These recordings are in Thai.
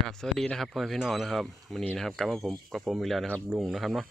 ครับสวัสดีนะครับพ่อพี่น้องนะครับมื้อนี้นะครับกลับมาผมกับผมอีกแล้วนะครับลุงนะครับเนาะ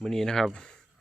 มื้อนี้นะครับ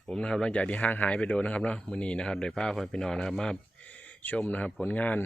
ผมนะครับหลังจากที่ห่างหายไปโดนนะครับเนาะมื้อนี้นะครับโดยภาพพ่อพี่น้องนะครับมาชมนะครับ ผลงาน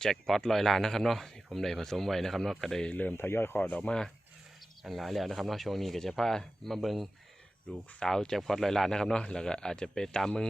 แจ็คพอตลอยล้านนะครับเนาะที่ผมได้ผสมไว้นะครับเนาะก็ได้เริ่มทยอยคลอดออกมาอันหลายแล้วนะครับเนาะช่วงนี้ก็จะพามาเบิ่งลูกสาวแจ็คพอตลอยล้านนะครับเนาะแล้วก็อาจจะไปตามมึง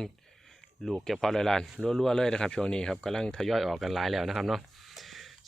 ลูกแจ็คพอตลอยล้านรั่วๆเลยนะครับ ช่วงนี้ครับกำลังทยอยออกกันหลายแล้วนะครับเนาะ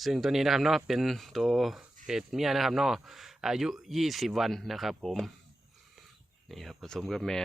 ซึ่งตัวนี้นะครับเนาะเป็นตัวเพศเมียนะครับเนาะอายุ 20 วันนะครับ ผมนี่ครับผสมกับแม่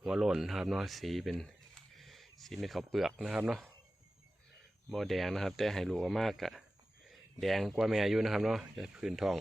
หัวโล้นนะครับเนาะสีเป็นสีเป็นขาวเปลือกนะครับเนาะบอแดงนะครับ แต่ให้ลูกมากอะแดงกว่าแม่อายุนะครับเนาะจะพื้นท้อง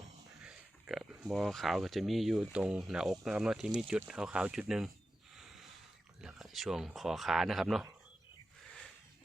กับบอขาวก็จะมีอยู่ตรงหน้าอกนะครับเนาะที่มีจุดขาวๆจุดหนึ่งแล้วก็ช่วงคอขานะครับเนาะ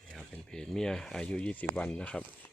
นี่ครับเป็นเพศเมียอายุ 20 วันนะครับ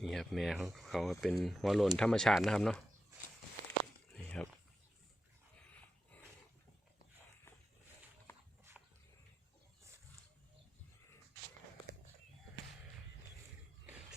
นี่ครับแม่เขาเขาเป็นหัวโลนธรรมชาตินะครับเนาะนี่ครับ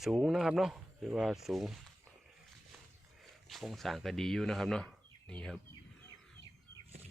สูงนะครับเนาะหรือว่าสูงโครงสร้างก็ดีอยู่นะครับเนาะนี่ครับ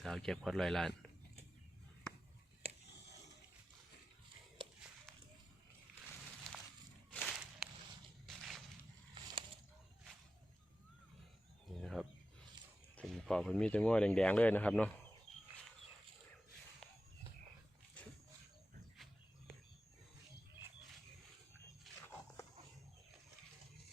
สาวเจ็บพอดลอยล้านนะครับ เป็นพอมันมีแตะง่วแดงๆเลยนะครับเนาะ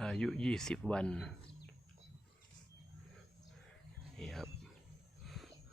อายุยี่สิบวันนี่ครับ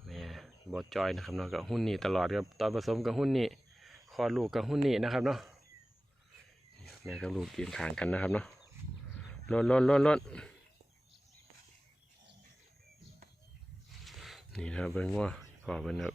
แม่บอดจอยนะครับเนาะกับหุ้นนี่ตลอดครับตอนผสมกับหุ้นนี่คลอดลูกกับหุ้นนี่นะครับเนาะแม่กับลูกยืนขางกันนะครับเนาะ ลดลดลดลดนี่นะเบิ้งว่าพอเบิ้งครับ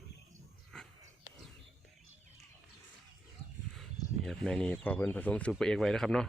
นี่ครับแม่นี่พอเพิ่นผสมซูเปอร์เอกไว้นะครับเนาะ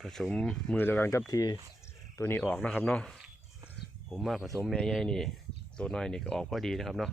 ผสมมือเดียวกันกับที่ตัวนี้ออกนะครับเนาะผมมาผสมแม่ใหญ่นี่ ตัวน้อยนี่ก็ออกพอดีนะครับเนาะ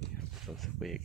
นี่ครับผสมซูเปอร์เอก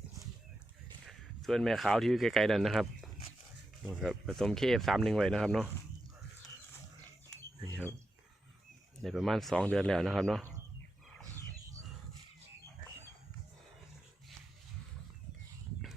ส่วนแม่ขาวที่อยู่ไกลๆนั่นนะครับนะครับผสมเคฟสามหนึ่งไว้นะครับเนาะ นี่ครับในประมาณสองเดือนแล้วนะครับเนาะ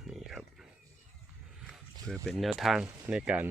นี่ครับ เพื่อเป็นแนวทางในการ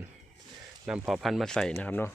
นำพอพันธุ์มาใส่นะครับเนาะ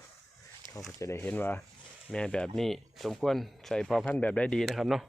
เราก็จะได้เห็นว่าแม่แบบนี้สมควรใส่พอพันธุ์แบบได้ดีนะครับเนาะ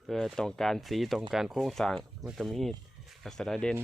เพื่อต้องการสีต้องการโครงสร้างมันก็มีลักษณะเด่น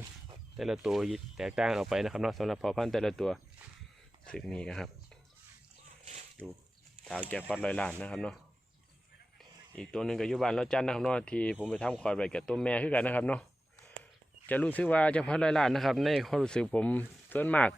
แต่ละตัวแตกต่างออกไปนะครับเนาะสำหรับพอพันธุ์แต่ละตัวซึ่งนี้นะครับ สาวแจ็คพอตลอยล้านนะครับเนาะอีกตัวหนึ่งกับยุบานเราจันนะครับเนาะที่ผมไปทำคอร์ดไปกับตัวแม่ขึ้นกันนะครับเนาะจะรู้สึกว่าจะพัดลอยล้านนะครับ ในความรู้สึกผมส่วนมาก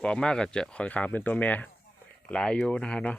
กว่ามากก็จะค่อนข้างเป็นตัวแม่หลายอยู่นะครับเนาะ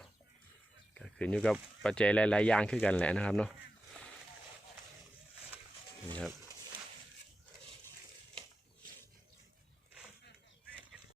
ก็ขึ้นอยู่กับปัจจัยหลายๆอย่างขึ้นกันแหละนะครับเนาะ